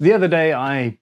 The other day, I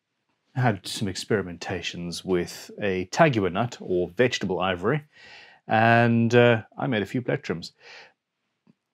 had some experimentations with a tagua nut or vegetable ivory, and uh, I made a few plectrums.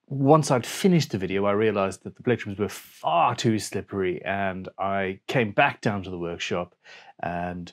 Once I'd finished the video, I realized that the plectrums were far too slippery, and I came back down to the workshop and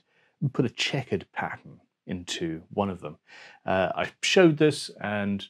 put a checkered pattern into one of them. Uh, I showed this, and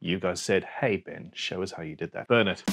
you guys said, Hey, Ben, show us how you did that. Burn it.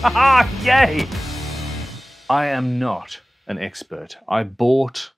Ah, yay! I am not an expert. I bought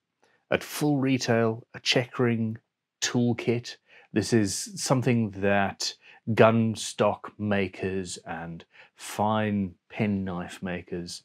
at full retail a checkering toolkit. This is something that gun stock makers and fine penknife makers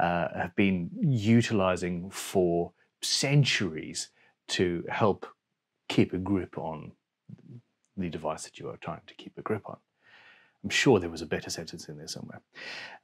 uh, have been utilizing for centuries to help keep a grip on the device that you are trying to keep a grip on. I'm sure there was a better sentence in there somewhere.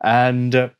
And uh,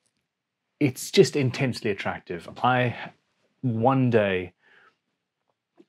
it's just intensely attractive. I one day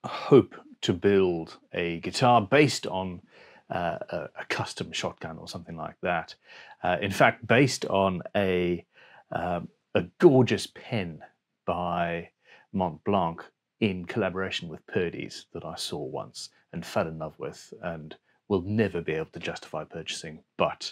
hope to build a guitar based on uh, a, custom shotgun or something like that. Uh, in fact, based on a um, a gorgeous pen by Mont Blanc in collaboration with Purdey's that I saw once and fell in love with and will never be able to justify purchasing. But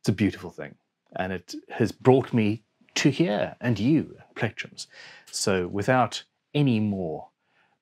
it's a beautiful thing. And it has brought me to here and you, Plectrums. So without any more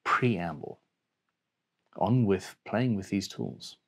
preamble, on with playing with these tools.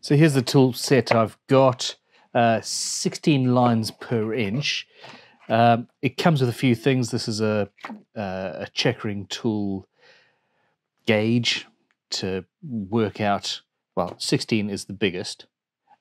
So here's the tool set I've got. Uh, 16 lines per inch. Um, it comes with a few things. This is a, uh, a checkering tool gauge to work out well, 16 is the biggest,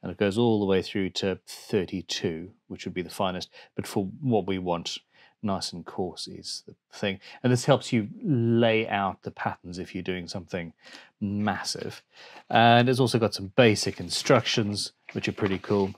and it goes all the way through to 32, which would be the finest. But for what we want, nice and coarse is the thing. And this helps you lay out the patterns if you're doing something massive. And it's also got some basic instructions, which are pretty cool.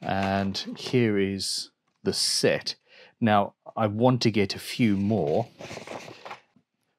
And here is the set. Now, I want to get a few more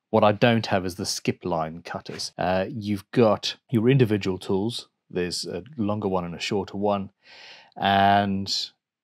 what I don't have is the skip line cutters. Uh, you've got your individual tools. There's a longer one and a shorter one, and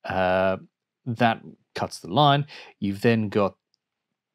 uh, that cuts the line. You've then got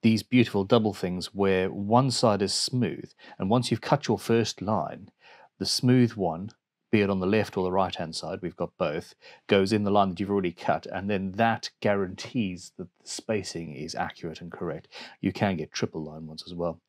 these beautiful double things where one side is smooth, and once you've cut your first line, the smooth one be it on the left or the right hand side, we've got both, goes in the line that you've already cut, and then that guarantees that the spacing is accurate and correct. You can get triple line ones as well.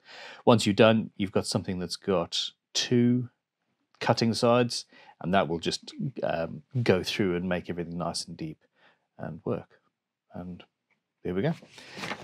Once you're done, you've got something that's got two cutting sides, and that will just um, go through and make everything nice and deep and work. And there we go.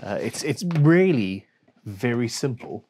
Uh, it's it's really very simple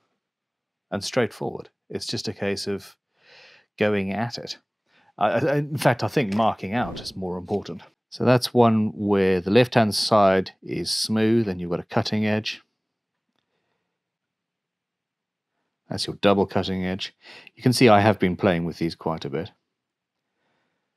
and straightforward. It's just a case of going at it. Uh, in fact, I think marking out is more important. So that's one where the left-hand side is smooth and you've got a cutting edge. That's your double cutting edge. You can see I have been playing with these quite a bit.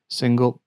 Single.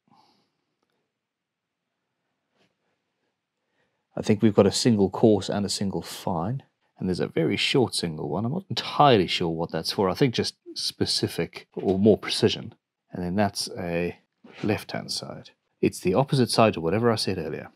I think we've got a single coarse and a single fine. And there's a very short single one. I'm not entirely sure what that's for. I think just specific or more precision and then that's a left hand side. It's the opposite side to whatever I said earlier.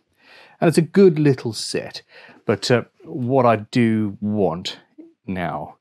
And it's a good little set, but uh, what I do want now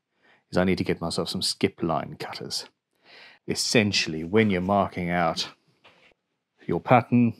is I need to get myself some skip line cutters. Essentially, when you're marking out your pattern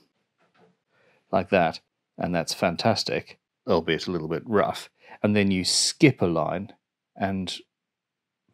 like that, and that's fantastic, albeit a little bit rough, and then you skip a line, and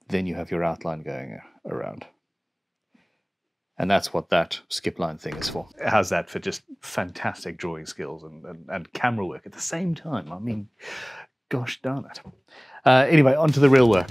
then you have your outline going around. And that's what that skip line thing is for. It has that for just fantastic drawing skills and, and, and camera work at the same time. I mean, gosh darn it. Uh, anyway, on to the real work.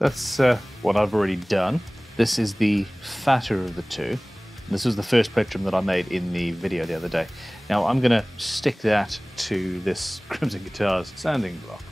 That's uh, what I've already done. This is the fatter of the two. This was the first plectrum that I made in the video the other day. Now I'm going to stick that to this Crimson Guitars sanding block.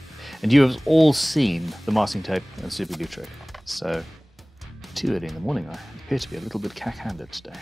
And you have all seen the masking tape and super glue trick. So too early in the morning. I appear to be a little bit cack-handed today.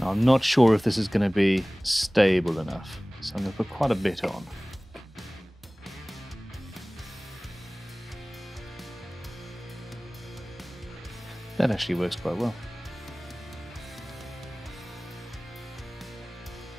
Now, I'm not sure if this is going to be stable enough, so I'm going to put quite a bit on. That actually works quite well.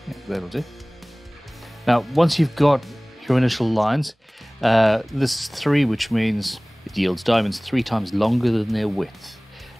Yeah, that'll do. Now, once you've got your initial lines, uh, this is three, which means it yields diamonds three times longer than their width.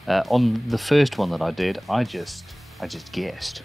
Uh, on the first one that I did, I just I just guessed,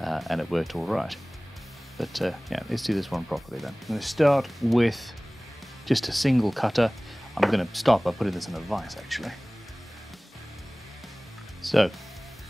uh, and it worked all right. But uh, yeah, let's do this one properly then. I'm going to start with just a single cutter. I'm going to start by putting this in a vise actually. So,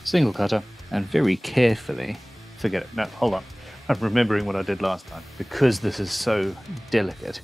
single cutter, and very carefully, forget it. No, hold on. I'm remembering what I did last time because this is so delicate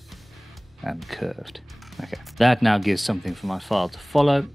and curved. Okay, that now gives something for my file to follow.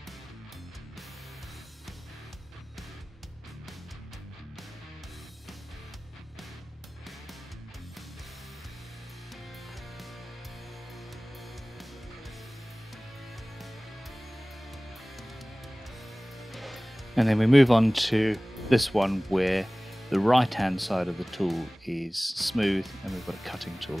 And then we move on to this one where the right hand side of the tool is smooth and we've got a cutting tool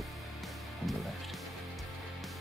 on the left.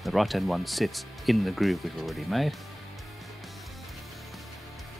The right hand one sits in the groove we've already made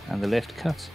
and the left cuts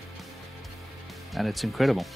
and it's incredible.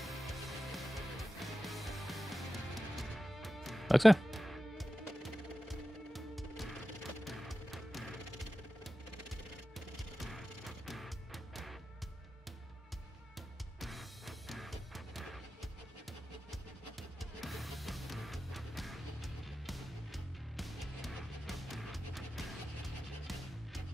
Like so.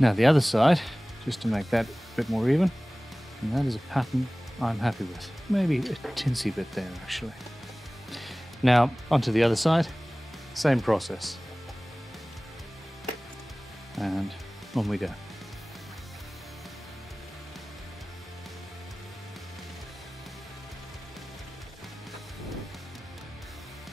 Now the other side, just to make that a bit more even, and that is a pattern I'm happy with. Maybe a tinsy bit there actually. Now onto the other side, same process. And on we go.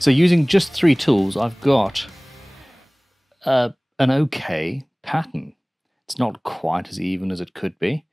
So using just three tools, I've got uh, an okay pattern. It's not quite as even as it could be,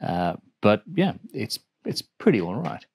uh, but yeah, it's it's pretty all right.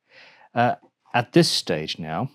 Uh, at this stage now,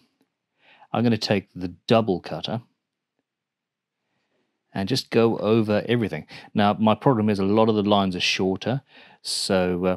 I'm going to take the double cutter and just go over everything. Now, my problem is a lot of the lines are shorter, so uh,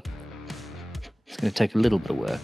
it's going to take a little bit of work.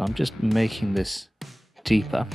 But I'm just making this deeper.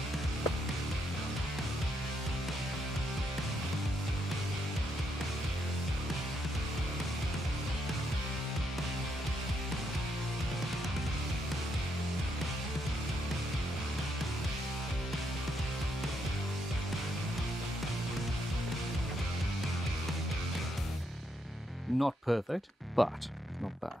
Not perfect, but not bad.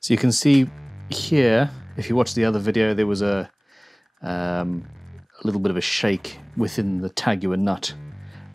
So you can see here, if you watch the other video, there was a, um, a little bit of a shake within the Tagua nut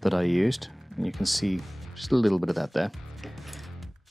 that I used. And you can see just a little bit of that there.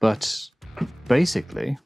But basically,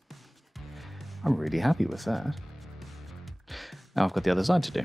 I'm really happy with that. Now I've got the other side to do.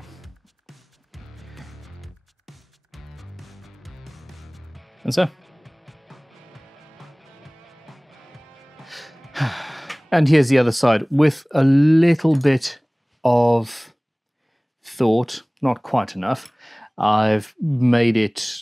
And so. And here's the other side with a little bit of thought, not quite enough. I've made it,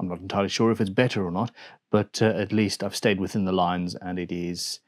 I'm not entirely sure if it's better or not, but uh, at least I've stayed within the lines and it is,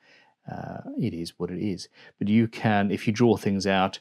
uh, it is what it is. But you can, if you draw things out,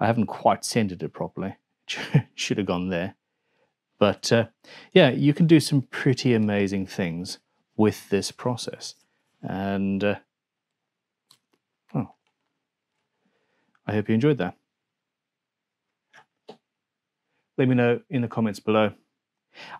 I haven't quite centered it properly. should have gone there. But uh, yeah, you can do some pretty amazing things with this process. And uh, oh, I hope you enjoyed that. Let me know in the comments below.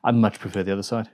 I much prefer the other side.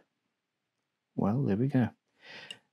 Well, there we go.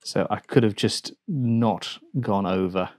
So I could have just not gone over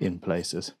in places.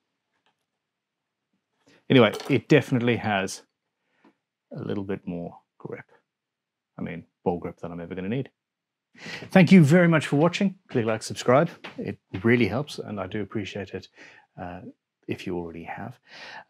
Anyway, it definitely has a little bit more grip. I mean, ball grip that I'm ever going to need. Thank you very much for watching. Click like, subscribe. It really helps, and I do appreciate it uh, if you already have.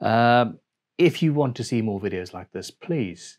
Um, if you want to see more videos like this, please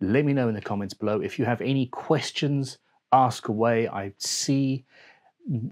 let me know in the comments below. If you have any questions, ask away. I see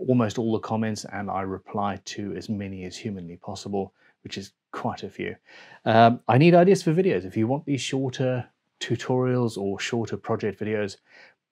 almost all the comments and I reply to as many as humanly possible, which is quite a few. Um, I need ideas for videos. If you want these shorter tutorials or shorter project videos,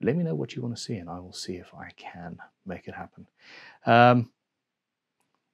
let me know what you want to see and I will see if I can make it happen. Um,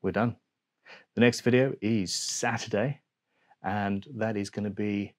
we're done. The next video is Saturday and that is going to be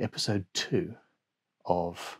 episode two of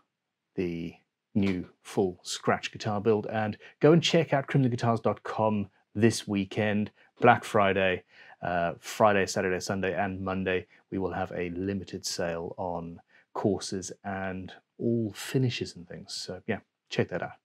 the new full scratch guitar build and go and check out crimsonguitars.com this weekend black friday uh, friday saturday sunday and monday we will have a limited sale on courses and all finishes and things. So yeah, check that out.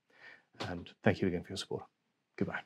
And thank you again for your support. Goodbye.